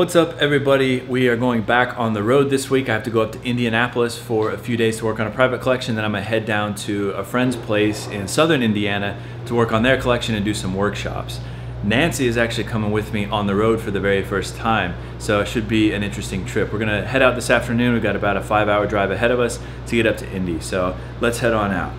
What's up, everybody? We are going back on the road this week. I have to go up to Indianapolis for a few days to work on a private collection. Then I'm gonna head down to a friend's place in southern Indiana to work on their collection and do some workshops. Nancy is actually coming with me on the road for the very first time, so it should be an interesting trip. We're gonna head out this afternoon. We've got about a five hour drive ahead of us to get up to Indy, so let's head on out.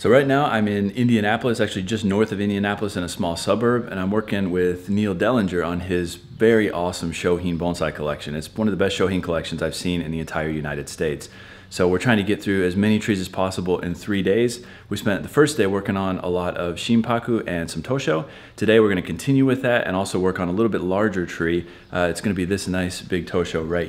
So right now I'm in Indianapolis, actually just north of Indianapolis in a small suburb, and I'm working with Neil Dellinger on his very awesome Shohin bonsai collection. It's one of the best Shohin collections I've seen in the entire United States. So we're trying to get through as many trees as possible in three days. We spent the first day working on a lot of Shinpaku and some Tosho. Today we're gonna continue with that and also work on a little bit larger tree. Uh, it's gonna be this nice big Tosho right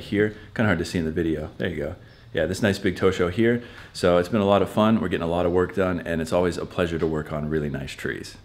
here. Kind of hard to see in the video. There you go yeah, this nice big Tosho here. So it's been a lot of fun. We're getting a lot of work done and it's always a pleasure to work on really nice trees.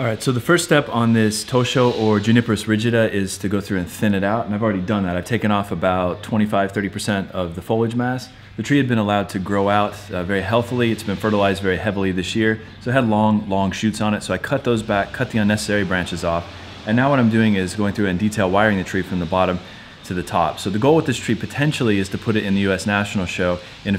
All right, so the first step on this Tosho or Juniperus rigida is to go through and thin it out, and I've already done that. I've taken off about 25, 30% of the foliage mass. The tree had been allowed to grow out uh, very healthily. It's been fertilized very heavily this year, so it had long, long shoots on it. So I cut those back, cut the unnecessary branches off, and now what I'm doing is going through and detail wiring the tree from the bottom to the top. So the goal with this tree potentially is to put it in the US National Show in a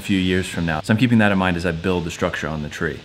few years from now. So I'm keeping that in mind as I build the structure on the tree.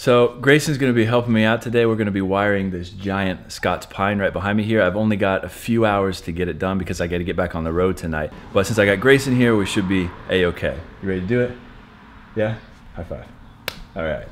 So Grayson's gonna be helping me out today. We're gonna be wiring this giant Scots pine right behind me here. I've only got a few hours to get it done because I gotta get back on the road tonight. But since I got Grayson here, we should be A-okay. You ready to do it? Yeah? High five. All right.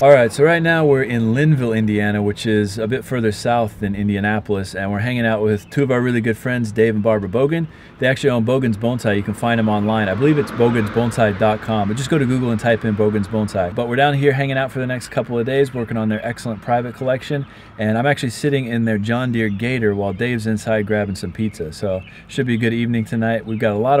All right, so right now we're in Lynnville, Indiana, which is a bit further south than Indianapolis, and we're hanging out with two of our really good friends, Dave and Barbara Bogan. They actually own Bogan's Bonsai. You can find them online. I believe it's bogansbonsai.com, but just go to Google and type in Bogan's Bonsai. But we're down here hanging out for the next couple of days, working on their excellent private collection, and I'm actually sitting in their John Deere Gator while Dave's inside grabbing some pizza. So should be a good evening tonight. We've got a lot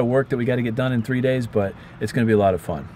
of work that we got to get done in three days, but it's going to be a lot of fun.